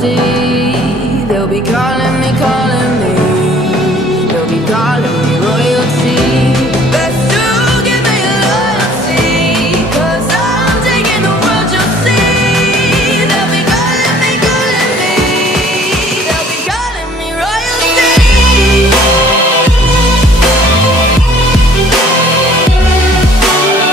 see.